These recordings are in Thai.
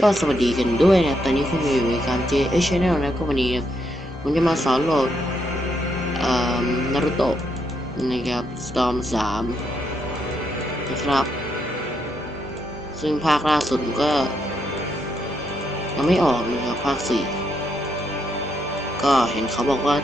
ก็สวัสดีกันด้วยนะ ตอนนี้คุณอยู่ในการ JH Channel นะก็วันนี้ผมจะมาสอนโหลดนารุโตะนะครับ Storm 3 นะครับ ซึ่งภาคล่าสุดก็ ยังไม่ออกนะครับ ภาค 4 ก็เห็นเขาบอกว่า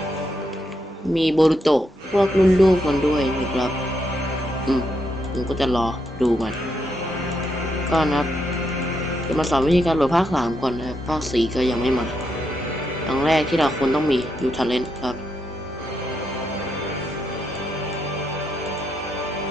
มีโบรุโตะพวกรุ่นลูกมันด้วยนะครับ อืมผมก็จะรอดูมัน ก็นะครับ จะมาสอนวิธีการโหลดภาคสามก่อนนะครับภาคสี่ก็ยังไม่มาอย่างแรกที่เราควรต้องมียูท a เลนครับ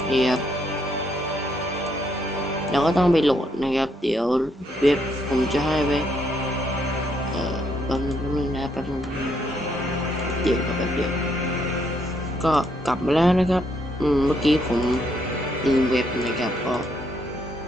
นี่ครับเราก็ต้องไปโหลดนะครับ เดี๋ยวเว็บผมจะให้ไว้เอ่อแป๊บนึงแป๊บนึงนะแป๊บนึงเดี๋ยวครับแป๊บเดียวก็กลับมาแล้วนะครับ อืมเมื่อกี้ผมลืมเว็บนะครับก็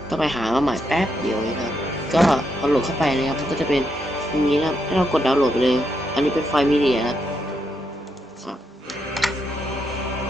ต้องไปหามาใหม่แป๊บเดียวนะครับ ก็พอโหลดเข้าไปนะครับมันก็จะเป็นอย่างนี้นะครับให้เรากดดาวน์โหลดไปเลย อันนี้เป็นไฟล์มีเดียนะครับ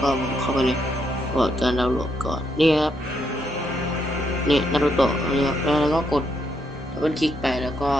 ก็เข้าไปเลยกดการดาวน์โหลดก่อนนี่ครับนี่นารูโตะนี่ครับแล้วเราก็กดดับเบิลคลิกไปแล้วก็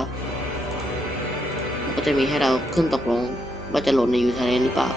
มันก็จะมีให้เราขึ้นตกลงว่าจะโหลดในยูท l เลนหรือเปล่า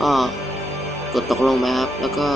ก็กดตกลงไปครับ แล้วก็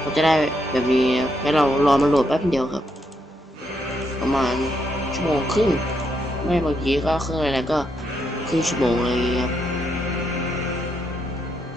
เราจะได้แบบนี้ครับให้เรารอมันโหลดแป๊บเดียวครับ ประมาณชั่วโมงครึ่งไม่บางทีก็ครึ่งอะไรก็ครึ่งชั่วโมงอะไรอย่างเงี้ยครับ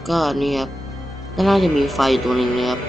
ก็นี่ครับด้านล่างจะมีไฟอยู่ตัวหนึ่งนะครับ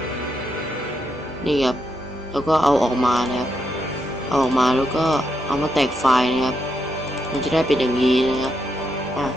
นี่ครับแล้วก็เอาออกมานะครับเอาออกมาแล้วก็เอามาแตกไฟนะครับ มันจะได้เป็นอย่างนี้นะครับอะ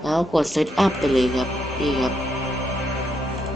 แล้วกด Set Up ไปเลยครับนี่ครับ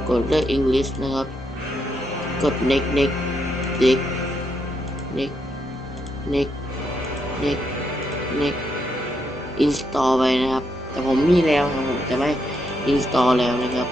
กดเลือก English นะครับ กด Next Next Next Next Next Next Next Install ไปนะครับ แต่ผมมีแล้วครับผมจะไม่ Install แล้วนะครับ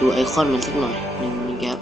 ดูไอคอนมันสักหน่อยหนึ่งนะครับ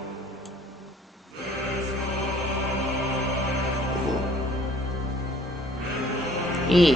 นี่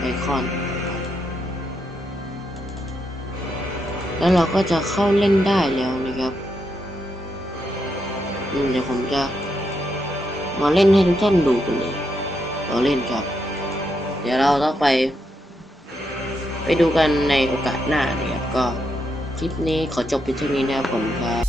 ไอคอน แล้วเราก็จะเข้าเล่นได้แล้วนะครับ เดี๋ยวผมจะ มาเล่นให้ทุกท่านดูกันเลยเราเล่นครับ เดี๋ยวเราต้องไป ไปดูกันในโอกาสหน้านะครับก็คลิปนี้ขอจบเพียงเท่านี้นะครับผมครับ